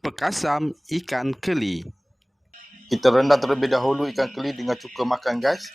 Pekasam ikan keli. Kita rendam terlebih dahulu ikan keli dengan cuka makan guys.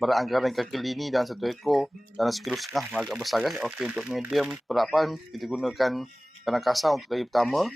Beranggaran ikan keli ni dalam satu ekor dalam sekilo setengah agak besar guys. Okey untuk medium perapan kita gunakan garam kasar untuk layer pertama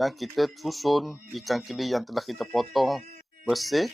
dan kita susun ikan keli yang telah kita potong bersih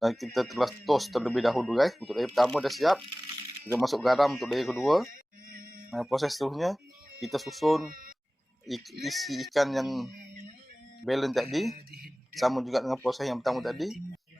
dan kita telah toast terlebih dahulu guys. Untuk layer pertama dah siap. Kita masuk garam untuk layer kedua. Nah, proses seterusnya kita susun isi ikan yang balance tadi sama juga dengan proses yang pertama tadi.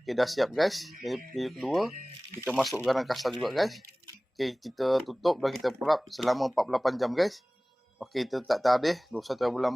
Okey dah siap guys. Dari yang kedua kita masuk garam kasar juga guys. Okey kita tutup dan kita perap selama 48 jam guys. Okey kita tak tarikh 21 bulan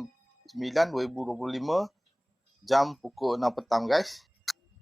9 2025 jam pukul 6 petang guys.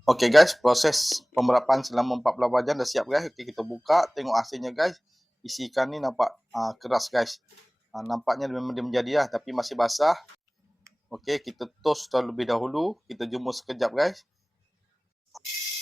Okey guys proses pemerapan selama 48 jam dah siap guys. Okey kita buka tengok hasilnya guys. Isi ikan ni nampak uh, keras guys. Uh, nampaknya memang dia menjadi lah tapi masih basah Okey, kita toast terlebih dahulu. Kita jemur sekejap guys.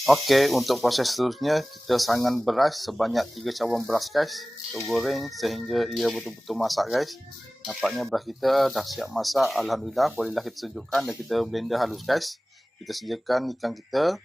Okey, untuk proses seterusnya kita sangan beras sebanyak 3 cawan beras guys. Kita goreng sehingga ia betul-betul masak guys. Nampaknya beras kita dah siap masak. Alhamdulillah, bolehlah kita sejukkan dan kita blender halus guys. Kita sediakan ikan kita.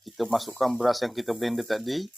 Kita masukkan beras yang kita blender tadi.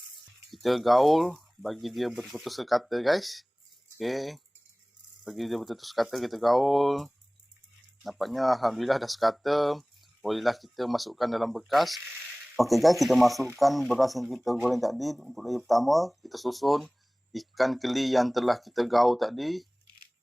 Kita gaul bagi dia betul-betul sekata guys. Okey. Bagi dia betul-betul sekata kita gaul. Nampaknya Alhamdulillah dah sekata. Bolehlah kita masukkan dalam bekas. Okey guys, kita masukkan beras yang kita goreng tadi untuk layer pertama. Kita susun ikan keli yang telah kita gaul tadi.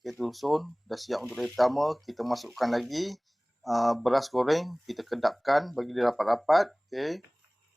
Kita susun. Dah siap untuk layer pertama. Kita masukkan lagi uh, beras goreng. Kita kedapkan bagi dia rapat-rapat. Okey.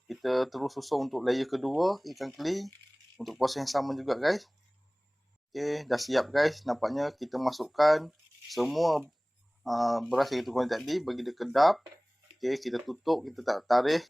Kita terus susun untuk layer kedua ikan keli. Untuk proses yang sama juga guys. Okey, dah siap guys. Nampaknya kita masukkan semua Ah, beras yang kita goreng tadi bagi dia kedap. Okey, kita tutup, kita tak tarik.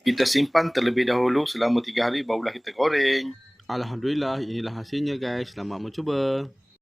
Kita simpan terlebih dahulu selama 3 hari barulah kita goreng. Alhamdulillah inilah hasilnya guys. Selamat mencuba.